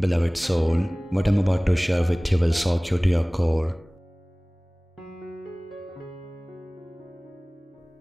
Beloved soul, what I'm about to share with you will shock you to your core.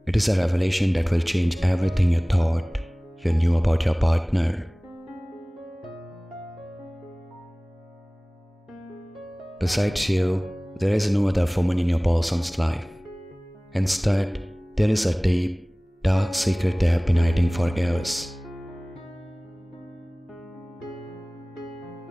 It is a revelation that will change everything you thought you knew about your partner. Besides you, there is no other woman in your person's life. Instead, there is a deep, dark secret they have been hiding for years.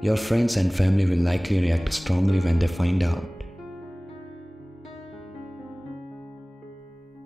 Your friends and family will likely react strongly when they find out.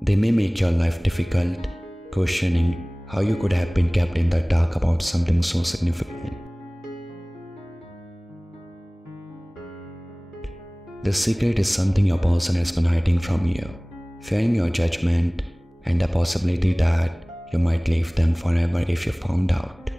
They may make your life difficult, questioning how you could have been kept in the dark about something so significant. The secret is something your person has been hiding from you, fearing your judgment and the possibility that you might leave them forever if you found out.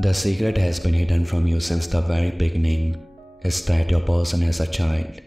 The secret has been hidden from you since the very beginning is that your person has a child.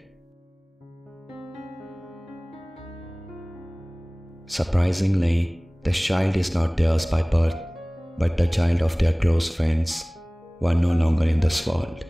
Surprisingly, the child is not theirs by birth, but the child of their close friends who are no longer in this world.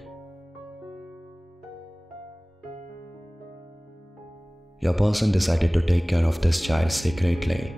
Your person decided to take care of this child secretly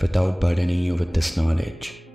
without burdening you with this knowledge.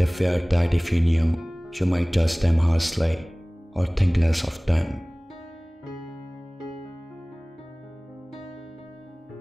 They feared that if you knew, you might judge them harshly or think less of them.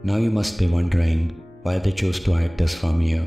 Now you must be wondering why they chose to hide this from you.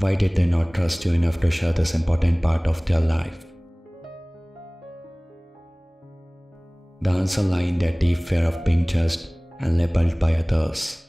Why did they not trust you enough to share this important part of their life? The answer lies in their deep fear of being judged and labeled by others.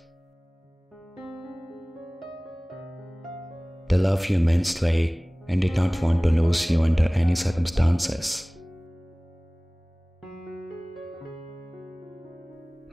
They love you immensely and did not want to lose you under any circumstances.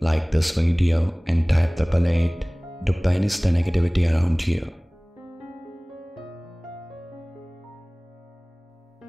Like this video and type triple eight to banish the negativity around you.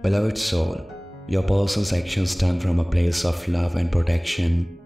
Beloved soul, your person's actions stem from a place of love and protection.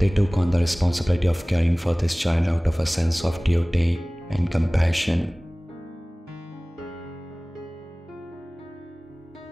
They took on the responsibility of caring for this child out of a sense of duty and compassion.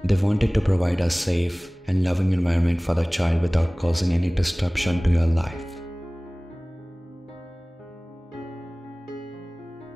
They wanted to provide a safe and loving environment for the child without causing any disruption to your life.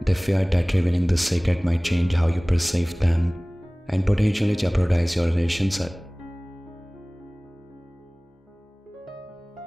They feared that revealing the secret might change how you perceive them and potentially jeopardize your relationship.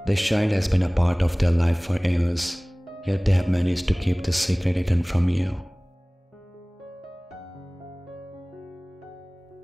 This child has been a part of their life for years, yet they have managed to keep this secret hidden from you.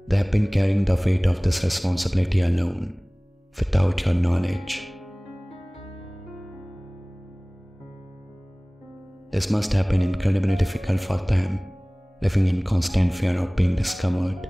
They have been carrying the weight of this responsibility alone, without your knowledge. This must have been incredibly difficult for them, living in constant fear of being discovered.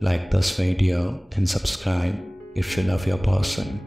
Like this video and subscribe if you love your person.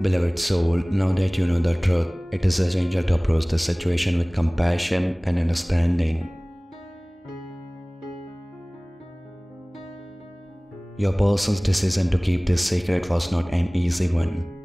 Beloved soul, now that you know the truth, it is essential to approach the situation with compassion and understanding. Your person's decision to keep this secret was not an easy one.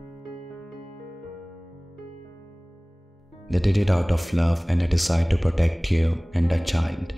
They did it out of love and a desire to protect you and the child.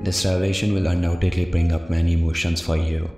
This revelation will undoubtedly bring up many emotions for you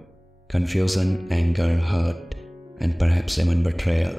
confusion, anger, hurt, and perhaps even betrayal.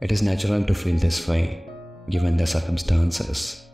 It is natural to feel this way, given the circumstances.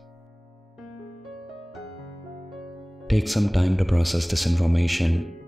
Take some time to process this information.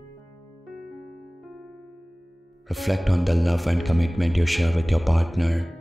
Reflect on the love and commitment you share with your partner.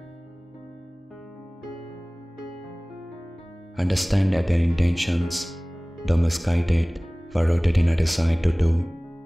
Understand that their intentions, though misguided, were rooted in a desire to do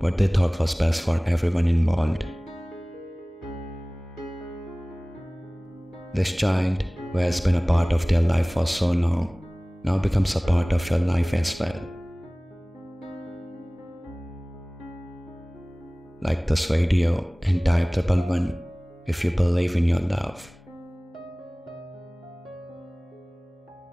what they thought was best for everyone involved. This child, who has been a part of their life for so long, now becomes a part of your life as well. Like this video and type triple one if you believe in your love.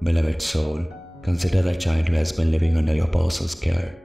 Beloved soul, consider a child who has been living under your parent's care.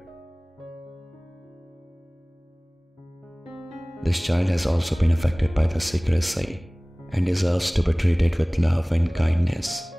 This child has also been affected by the secrecy and deserves to be treated with love and kindness.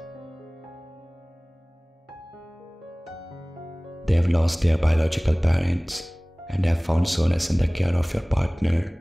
They have lost their biological parents and have found solace in the care of your partner.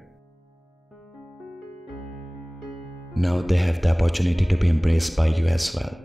Now they have the opportunity to be embraced by you as well.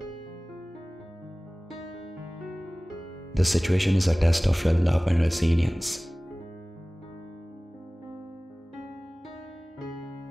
The situation is a test of your love and resilience.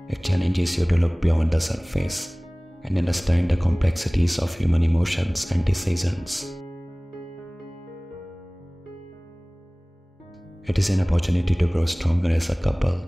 It challenges you to look beyond the surface and understand the complexities of human emotions and decisions. It is an opportunity to grow stronger as a couple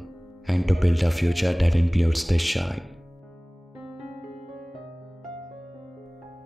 and to build a future that includes this child.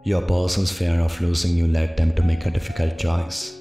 Your person's fear of losing you led them to make a difficult choice.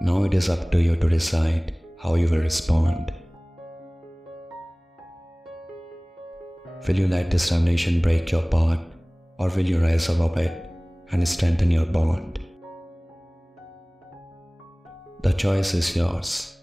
Now it is up to you to decide how you will respond. Will you let this revelation break your bond, or will you rise above it and strengthen your bond? The choice is yours.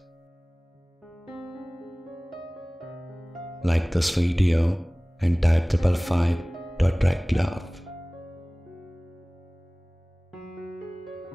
Like this video and type triple five to attract love.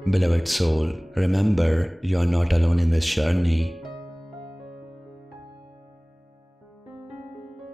Beloved soul, remember you are not alone in this journey.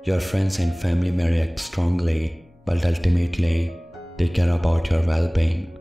Your friends and family may react strongly, but ultimately, they care about your well being.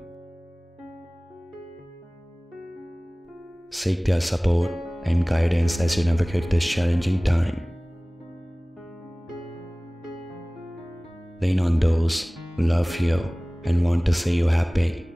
Seek their support and guidance as you navigate this challenging time. Lean on those who love you and want to see you happy.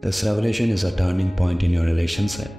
This revelation is a turning point in your relationship.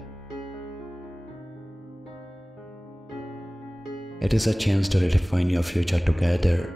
It is a chance to redefine your future together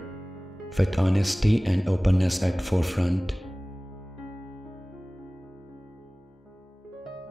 with honesty and openness at forefront.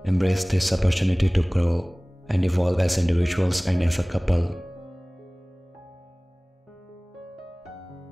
Embrace this opportunity to grow and evolve as individuals and as a couple.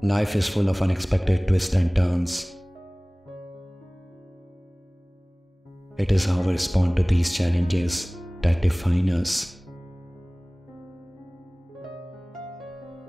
Life is full of unexpected twists and turns. It is how we respond to these challenges that define us.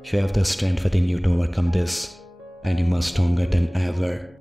You have the strength within you to overcome this, and you are stronger than ever.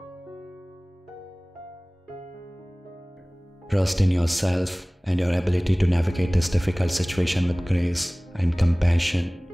Trust in yourself and your ability to navigate this difficult situation with grace and compassion.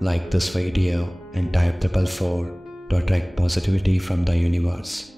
Like this video and type triple four to attract positivity from the universe.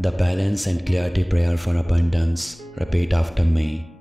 The balance and clarity prayer for abundance. Repeat after me.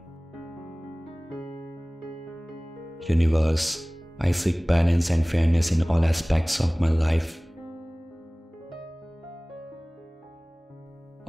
Universe, I seek balance and fairness in all aspects of my life.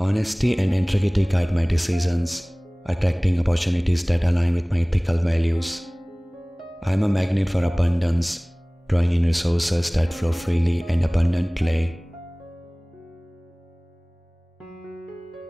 Honesty and integrity guide my decisions, attracting opportunities that align with my ethical values. I am a magnet for abundance, drawing in resources that flow freely and abundantly.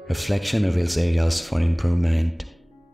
Reflection reveals areas for improvement.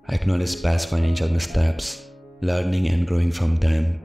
I acknowledge past financial missteps, learning and growing from them.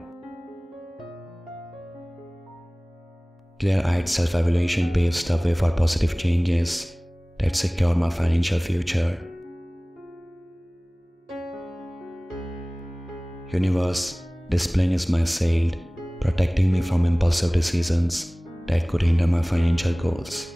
Clear-eyed self-evaluation paves the way for positive changes that secure my financial future. Universe, discipline is my shield, protecting me from impulsive decisions that could hinder my financial goals.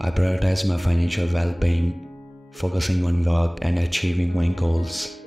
I prioritize my financial well being, focusing on work and achieving my goals.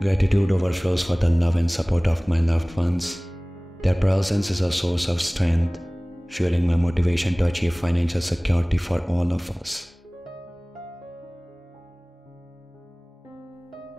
Gratitude overflows for the love and support of my loved ones. Their presence is a source of strength, fueling my motivation to achieve financial security for all of us.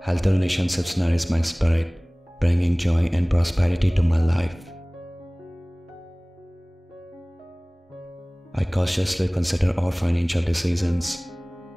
Healthy relationships nourish my spirit, bringing joy and prosperity to my life. I cautiously consider all financial decisions.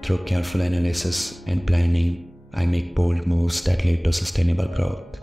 Through careful analysis and planning, I make bold moves that lead to sustainable growth.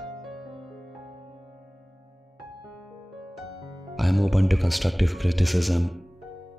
I am open to constructive criticism,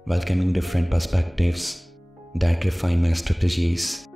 welcoming different perspectives that refine my strategies.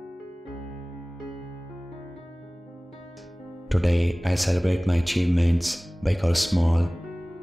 Today, I celebrate my achievements, big or small.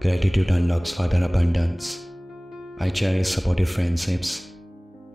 Gratitude unlocks further abundance. I cherish supportive friendships,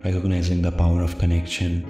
recognizing the power of connection.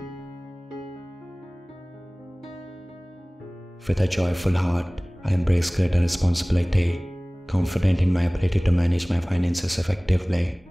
With a joyful heart, I embrace greater responsibility, confident in my ability to manage my finances effectively.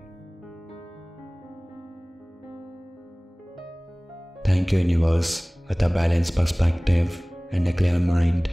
Thank you, universe. With a balanced perspective and a clear mind,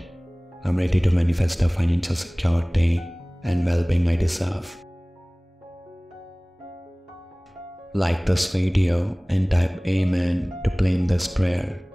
I'm ready to manifest the financial security and well being I deserve. Like this video and type Amen to claim this prayer.